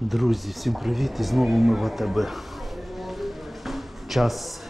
Друзі, всім привіт! І знову ми в АТБ. Час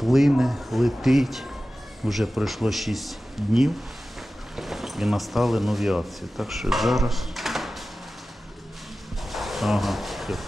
плине, летить. Вже пройшло 6 днів і настали нові акції. Так що зараз. Ага. все.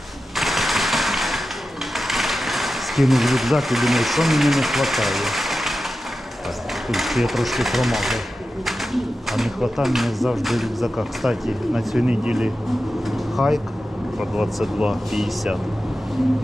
Скинув рюкзак і думаю, що мені не вистачає. Тут я трошки промазав. А не вистачає мені завжди рюкзака. Кстати, на цій неділі хайк по 22,50.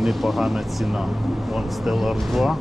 Непогана ціна. Вон Stellar 2.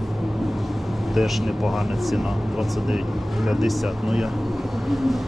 Теж непогана ціна. 29,50. Ну я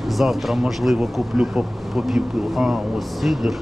завтра можливо куплю по, по. А, ось сидр.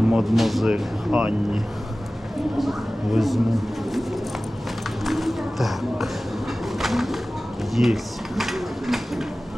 Мадмозель Анні. Візьму. Так. Єсть.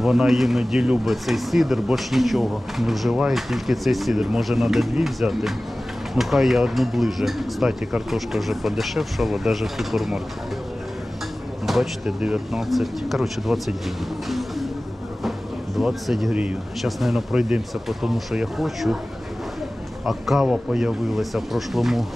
Вона іноді любить цей сидр, бо ж нічого не вживає, тільки цей сидр. Може треба дві взяти. Ну хай я одну ближе. Кстати, картошка вже подешевшала, навіть в супермаркеті. Бачите, 19, коротше 20 гривень. 20 гривень. Зараз, мабуть, пройдемося тому, що я хочу. А кава появилася в прошлому,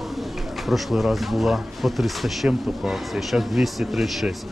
прошлий раз була по 300 з чим-то по акції, зараз 236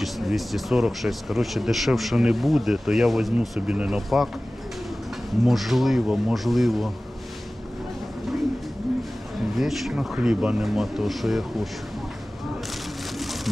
чи 246. Коротше, дешевше не буде, то я візьму собі не на пак. Можливо, можливо. Вічно хліба нема того, що я хочу.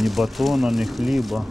Ні батона, ні хліба.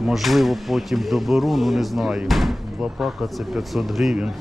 Можливо, потім доберу, ну не знаю. Два пака це 500 гривень.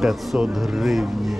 500 гривень.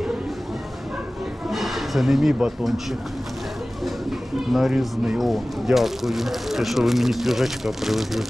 Це не мій батончик. Нарізний. О, дякую. Те, що ви мені свіжачка привезли.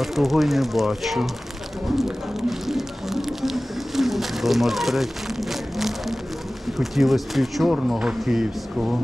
А того й не бачу. До 03. Хотілося пів чорного київського.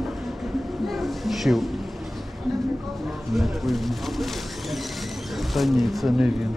Ще не пойму. Та ні, це не він.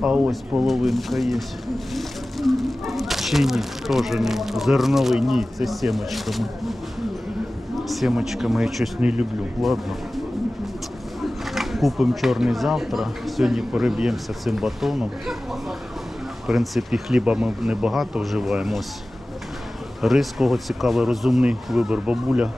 А ось половинка є. Чи ні? Теж не. Зерновий, ні, це з семечками. Семечками я щось не люблю. Ладно. Купимо чорний завтра. Сьогодні переб'ємося цим батоном. В принципі, хліба ми небагато вживаємо. Ось рис, цікавий, розумний вибір бабуля.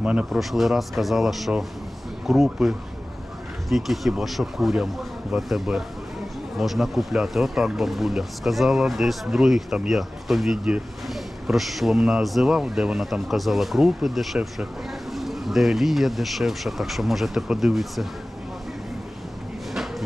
У мене прошлий раз сказала, що крупи тільки хіба що курям в АТБ можна купляти. Отак бабуля. Сказала десь в других там я в тому відео прошлом називав, де вона там казала крупи дешевше, де олія дешевша, так що можете подивитися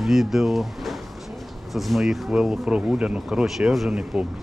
відео. Це з моїх велопрогулянок. Коротше, я вже не пам'ятаю.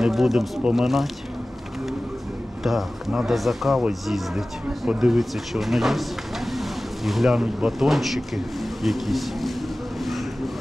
Не будемо споминати. Так, треба за кавою з'їздити, подивитися, чи воно є. І глянуть батончики якісь.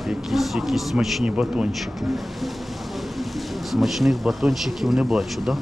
Якісь, якісь смачні батончики. Смачних батончиків не бачу, да?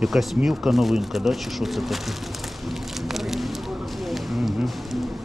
Якась мілка новинка, да? чи що це таке? Угу.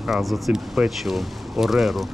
А, за цим печивом. Ореро.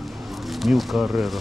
Мілка Ореро.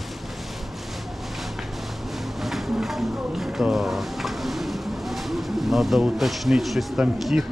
Так. Надо уточнити щось там кіт.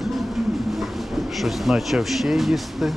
Щось почав ще їсти.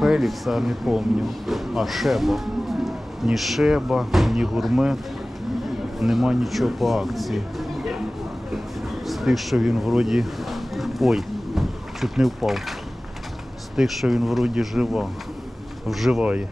Фелікса не пам'ятаю. А Шеба. Ні Шеба, ні гурмет. Нема нічого по акції. З тих, що він вроді. Ой, чуть не впав. З тих, що він вроді жива. Вживає.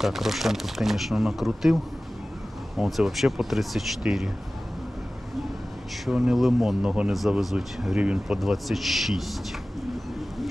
Так, Рошен тут, звісно, накрутив. О, це взагалі по 34. Чого не лимонного не завезуть? Гривень по 26.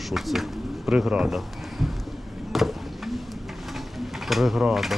Що це? Приграда. Приграда.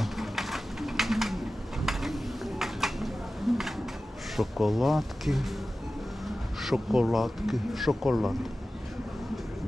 Шоколадки. Шоколадки. Шоколад.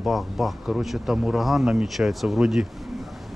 Бах-бах. Короче, там ураган намічається. Вроді,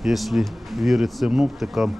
якщо вірити синоптикам,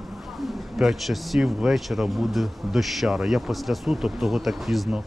5 часів вечора буде дощара. Я після суток того так пізно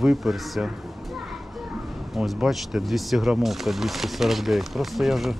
виперся. Ось бачите, 200 грамовка, 249. Просто я вже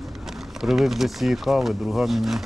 привик до цієї кави, друга мені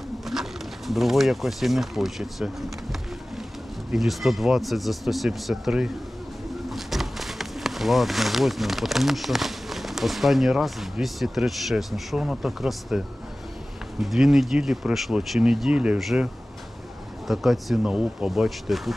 другої якось і не хочеться. Ілі 120 за 173. Ладно, возьмемо, тому що останній раз 236. Ну що воно так росте? Дві неділі пройшло, чи неділя і вже Така ціна, опа, бачите, тут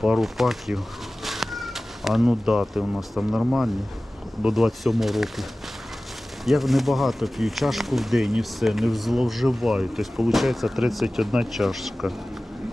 пару паків. А ну дати у нас там нормальні до 27 року. Я небагато п'ю чашку в день і все, не зловживаю. Тобто виходить 31 чашка.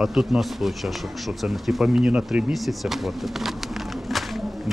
А тут на 100 чашок. Що це? Типа мені на 3 місяці хватить?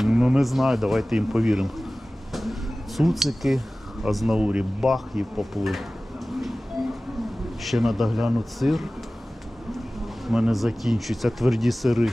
Ну не знаю, давайте їм повіримо. Цуцики, азнаурі, бах і поплив. Ще треба глянути сир. У мене закінчуються тверді сири.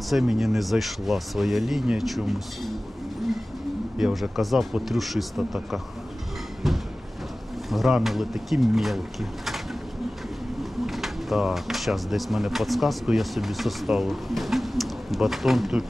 Це мені не зайшла своя лінія чомусь. Я вже казав, потрюшиста така. Гранули такі мелкі. Так, зараз десь в мене підсказку я собі составив. Батон тут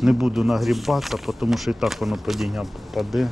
не буду нагрібатися, тому що і так воно деньгам попаде.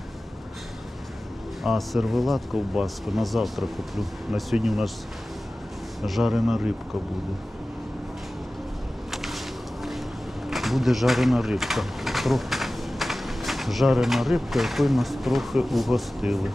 А сервелат ковбаску на завтра куплю. На сьогодні у нас жарена рибка буде. Буде жарена рибка. Трохи жарена рибка, якою нас трохи угостили.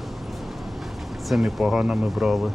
Це непогано ми брали.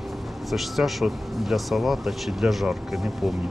Це ж ця, що для салата чи для жарки, не пам'ятаю.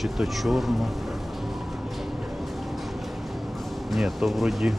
Чи то чорну. Ні, то вроді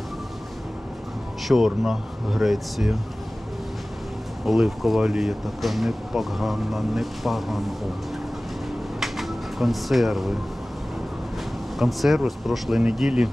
чорна Греція. Оливкова олія така непогана, непогана. Консерви. Консерви з прошлої неділі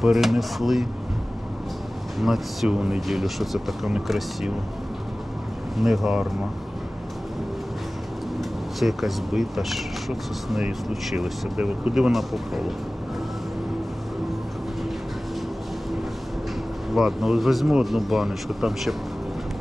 перенесли на цю неділю. Що це таке некрасиво, негарно. Це якась бита. Що це з нею случилося? Де, куди вона попала? Ладно, візьму одну баночку, там ще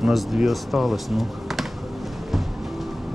у нас дві осталось, ну.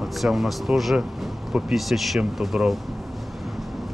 Оця у нас теж по 50 чим-то брав.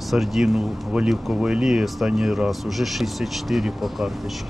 Сардину в оливковій олії останній раз. Уже 64 по карточці.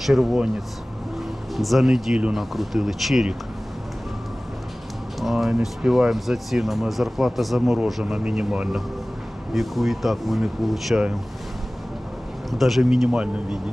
Червонець. За неділю накрутили. Чирік. Ай, не співаємо за цінами. Зарплата заморожена мінімальна, яку і так ми не отримуємо. Навіть в мінімальному віді.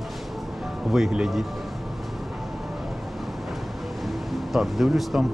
Вигляді. Так, дивлюсь там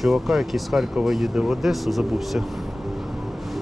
чувака, який з Харкова їде в Одесу, забувся.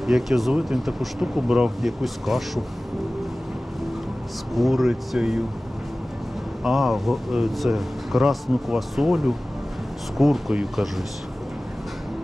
Як його звуть, він таку штуку брав, якусь кашу з курицею. А, е, це красну квасолю з куркою, кажусь.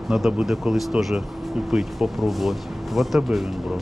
Треба буде колись теж купити, попробувати. В АТБ він брав.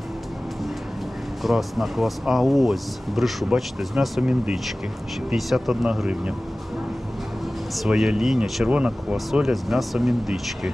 Красна квас. А ось, брешу, бачите, з м'ясом індички. Ще 51 гривня. Своя лінія, червона квасоля з м'ясом індички.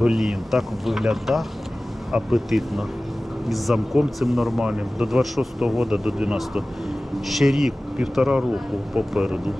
Блін, так виглядає апетитно. Із замком цим нормальним. До 26-го года, до 12-го. Ще рік, півтора року попереду.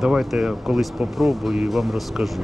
Давайте я колись попробую і вам розкажу.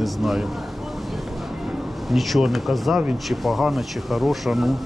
Не знаю. Нічого не казав він, чи погана, чи хороша, ну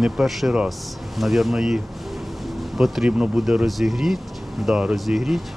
не перший раз. Навірно, її потрібно буде розігріти. Да, розігріти.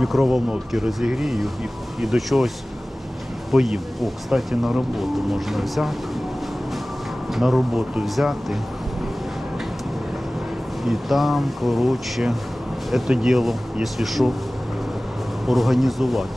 Мікроволновки розігрію і, і до чогось поїм. О, кстати, на роботу можна взяти. На роботу взяти. І там, коротше, це діло, якщо що, організувати.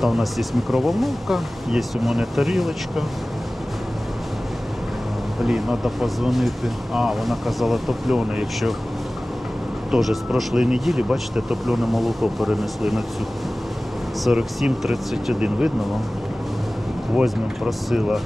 Там у нас є мікроволновка, є у мене тарілочка. Блін, треба позвонити. А, вона казала топлене, якщо теж з прошлої неділі, бачите, топлене молоко перенесли на цю 47,31, видно вам? Возьмемо, просила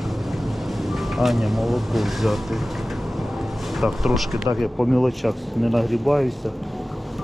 Аня молоко взяти. Так, трошки так я по мілочах не нагрібаюся,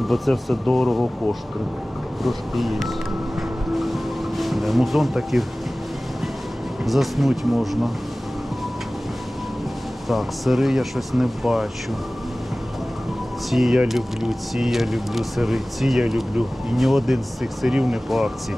бо це все дорого коштує. Трошки є. Музон такий заснуть можна. Так, сири я щось не бачу. Ці я люблю, ці я люблю сири, ці я люблю. І ні один з цих сирів не по акції.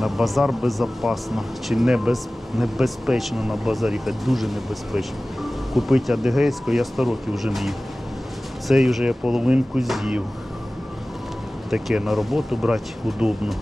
На базар безпечно, чи не без, небезпечно на базар їхати, дуже небезпечно. Купити адигейську я 100 років вже не їв. Цей вже я половинку з'їв. Таке на роботу брати удобно.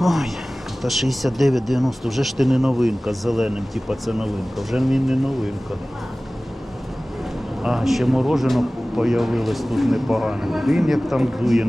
Ой, та 69-90, вже ж ти не новинка з зеленим, типа це новинка. Вже він не новинка. А, ще морожено появилось тут непогане. Блін, як там дує.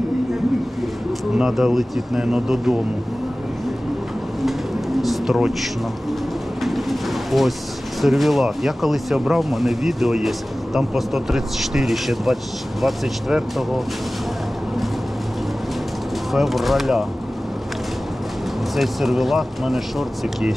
Надо летіти, мабуть, додому. Строчно. Ось сервілат. Я колись обрав, в мене відео є. Там по 134 ще 24 февраля. Цей сервілат, в мене шорцик є.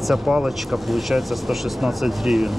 Ця паличка, виходить, 116 гривень.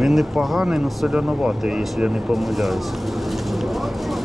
Він непоганий, але соляноватий, якщо я не помиляюсь.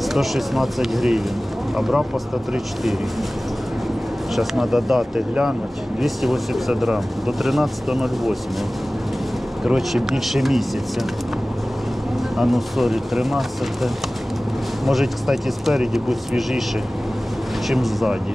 116 гривень. А брав по 134. Зараз треба дати глянути. 280 грам до 13.08. Коротше, більше місяця. А ну, сорі, 13. Може, кстати, спереді бути свіжіше, ніж ззаді.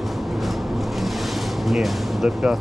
Ні, до 5.08.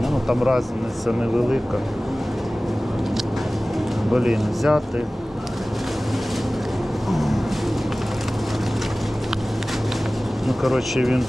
Ну там різниця невелика. Блін, взяти. Ну, коротше, він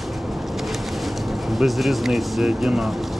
без різниці одинаково.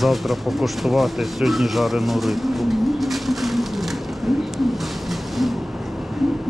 Завтра покуштувати сьогодні жарену рибку.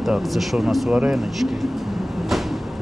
Так, це що у нас варенички?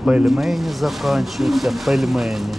Пельмені заканчуються, пельмені.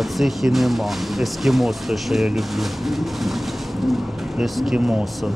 А цих і нема. Ескімос те, що я люблю. Ескімоса.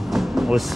Ось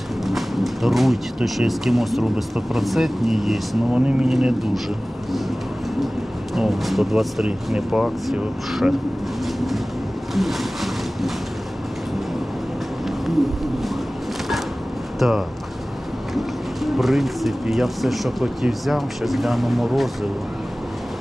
руть, то що ескімос робить 100% є, але вони мені не дуже. О, 123 не по акції взагалі. Так. В принципі, я все, що хотів, взяв, зараз гляну морозиво.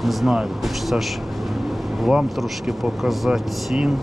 Не знаю, хочеться ж вам трошки показати цін.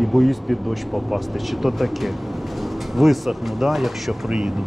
І боюсь під дощ попасти. Чи то таке? Висохну, да, якщо приїду.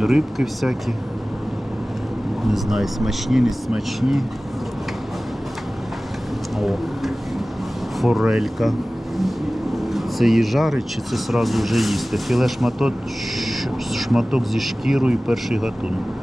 Рибки всякі. Не знаю, смачні, не смачні. О, форелька. Це її чи це сразу вже їсти? Філе шматок, шматок зі шкірою перший гатунок.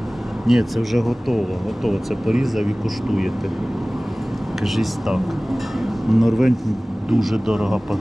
Ні, це вже готово, готово. Це порізав і куштуєте. Кажись так. Норвень дуже дорого по,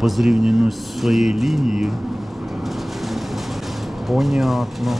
по зрівнянню з своєю лінією. Понятно.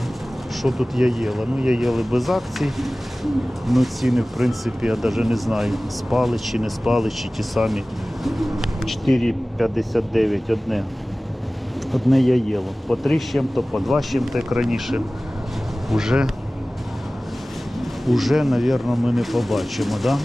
Що тут я їла? Ну, я їла без акцій. Ну, ціни, в принципі, я навіть не знаю, спали чи не спали, чи ті самі. 4,59 одне. Одне я їла. По 3 з чим-то, по 2 з чим-то, як раніше. Уже, уже, мабуть, ми не побачимо, да?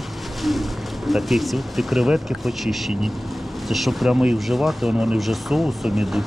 Таких ці- креветки почищені. Це що прямо їх вживати, вони вже соусом ідуть.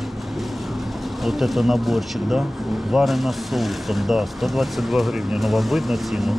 От это наборчик, да? Варена з соусом, да, 122 гривні. Ну вам видно ціну?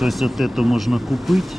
Тобто от это можна купити.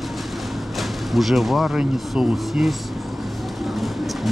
Уже варені, соус є.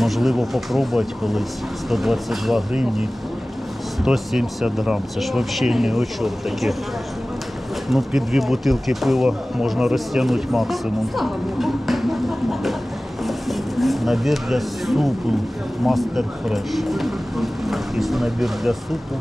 Можливо попробувати колись. 122 гривні, 170 грам. Це ж взагалі ні о чому таке. Ну, під дві бутилки пива можна розтягнути максимум. Набір для супу Master Fresh. Якийсь набір для супу.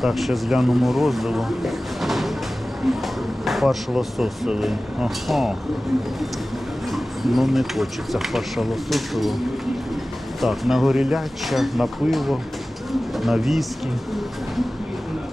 Так, ще згляну морозиво. Фарш лососовий. Ага. Ну не хочеться фарша лососового. Так, на горіляча, на пиво, на віскі.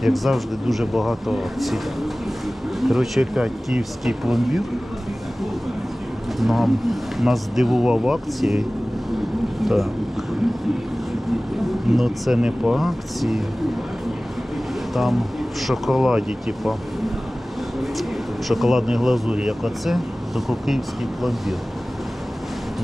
Як завжди, дуже багато акцій. Коротше, київський пломбір. Нам нас здивував акцією. Так. Ну це не по акції. Там в шоколаді, типа, в шоколадній глазурі, як оце, то київський пломбір.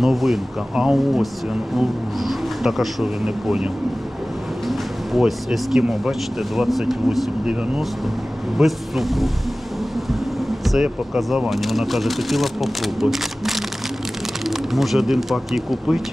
Новинка. А ось він. Уж. Так а що він не поняв? Ось ескімо, бачите, 28,90 без цукру. Це я показав Ані. Вона каже, хотіла попробувати. Може один пак їй купити,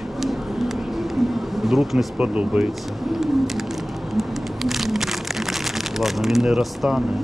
вдруг не сподобається. Ладно, він не розтане.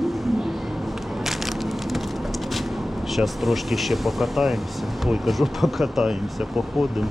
Зараз трошки ще покатаємося. Ой, кажу, покатаємося, походимо.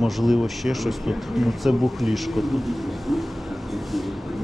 Можливо, ще щось тут. Ну це бухлішко тут.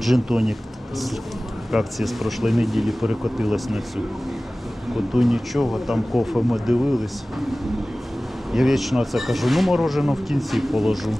Джинтонік з з прошлої неділі перекотилась на цю. Коту нічого, там кофе ми дивились. Я вічно це кажу, ну мороженое в кінці положу.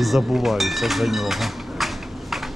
І забуваюся за нього.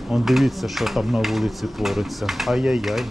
Он дивіться, що там на вулиці твориться. Ай-яй-яй.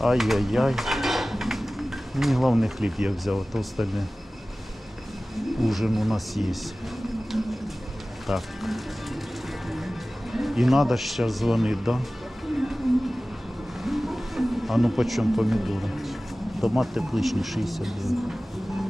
Ай-яй-яй. Мені головне хліб я взяв, а то остальне. Ужин у нас є. Так. І надо ж зараз дзвонити, да? А ну по чому помідори? Томат тепличний 69.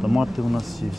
Томати у нас є.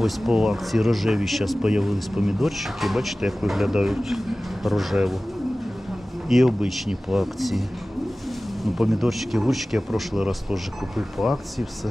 Ось по акції рожеві зараз з'явились помідорчики. Бачите, як виглядають рожево. І обичні по акції. Ну, помідорчики, огурчики я прошлий раз теж купив по акції все.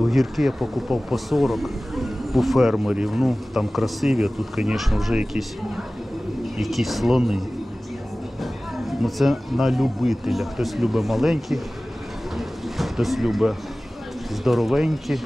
Огірки я покупав по 40 у фермерів. Ну, там красиві, а тут, звісно, вже якісь, якісь слони. Ну це на любителя. Хтось любить маленькі, хтось любить здоровенькі.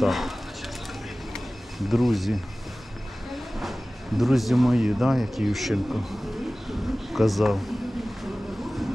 Так. Друзі. Друзі мої, да, як Ющенко казав.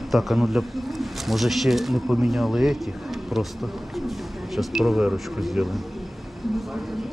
Так, а ну для. Може ще не поміняли этих, просто. Зараз проверочку зробимо.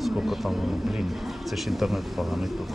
Сколько там воно, блін, це ж інтернет поганий тут.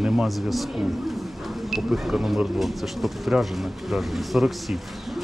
Нема зв'язку. Попитка номер 2. Це ж топ пряжене, пряжене. 47.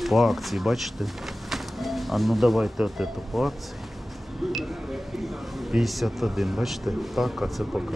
По акції, бачите? А ну давайте от это по акції. 51, бачите? Так, а це поки.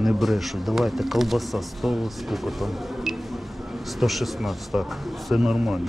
Не брешу. Давайте колбаса 100, сколько там? 116, так, все нормально.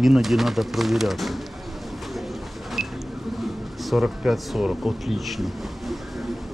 Іноді треба провіряти. 45-40, отлично.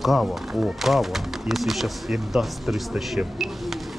Кава, о, кава. Якщо зараз як дасть 300 ще.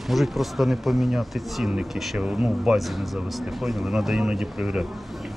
Можуть просто не поміняти цінники ще, ну, в базі не завести, поняли? Треба іноді перевіряти.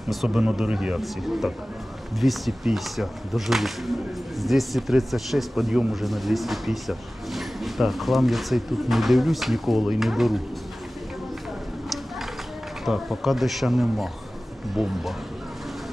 Особливо дорогі акції. Так, 250, дожились. З 236 підйом уже на 250. Так, хлам я цей тут не дивлюсь ніколи і не беру. Так, поки доща нема. Бомба.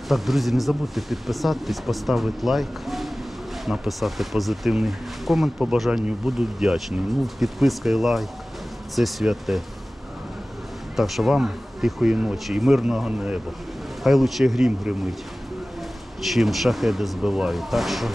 Так, друзі, не забудьте підписатись, поставити лайк, написати позитивний комент по бажанню. Буду вдячний. Ну, підписка і лайк це святе. Так що вам тихої ночі і мирного неба. Хай лучше грім гримить, чим шахеди збивають. Так що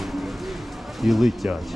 і летять.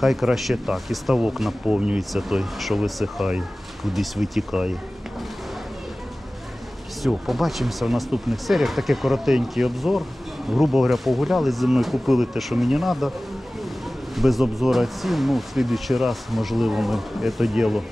Хай краще так. І ставок наповнюється той, що висихає, кудись витікає. Все, побачимося в наступних серіях. Такий коротенький обзор. Грубо говоря, погуляли зі мною, купили те, що мені треба. Без обзору цін. Ну, в слідуючий раз, можливо, ми це діло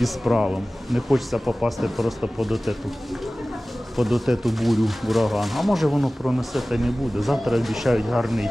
і справимо. Не хочеться попасти просто під отету, під отету бурю ураган. А може воно пронесе та не буде. Завтра обіцяють гарний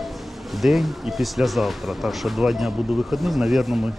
день і післязавтра. Так що два дні буду вихідним, Навірно, ми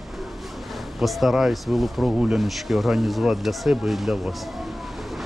постараюсь велопрогуляночки організувати для себе і для вас.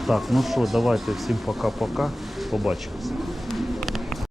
Так, ну що, давайте всім пока-пока. Побачимось.